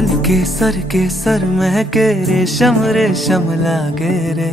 मन के सर के सर महके रेशम रेशम लागे रे।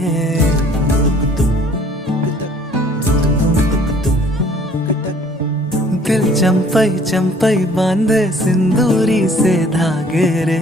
दिल चंपई चंपई बांधे, सिंदूरी से धागे रे।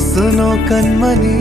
सुनो कनमनी।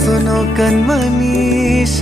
सुनो कनमनी।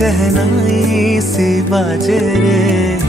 शहनाई से बाजे रे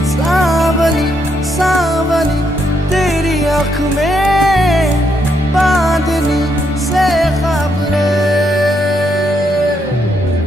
सावली सावली तेरी आँख में बांधनी से खबरे।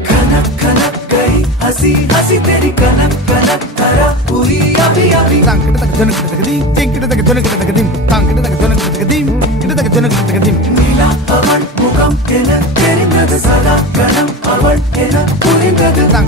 कनक कनक गई हँसी हँसी तेरी कनक कनक धरा हुई अभी अभी। तांकड़ तक जनक तक दी तिंकड़ तक जनक तक दी तांकड़ तक जनक तक दी इड़ तक जनक तक दी। नीला पवन मुकम के नक्के புரிந்தது சதா கணம்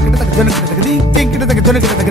கிட்டத்தக்க ஜனக்கிட்டத்தக்கதி கிட்டத்தக்க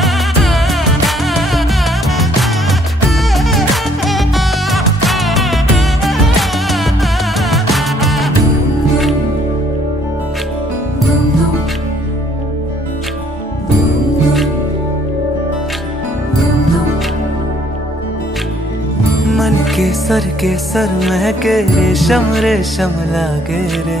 के सर महके रेशम रेशम लागे रे।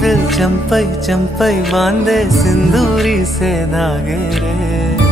दिल चंपई चंपई बांधे, सिंदूरी से धागे रे।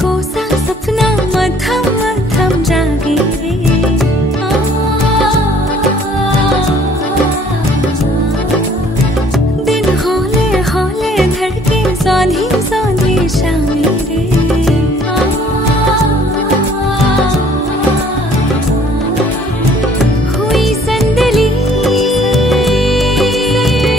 एक कोसा कोसा सपना मथा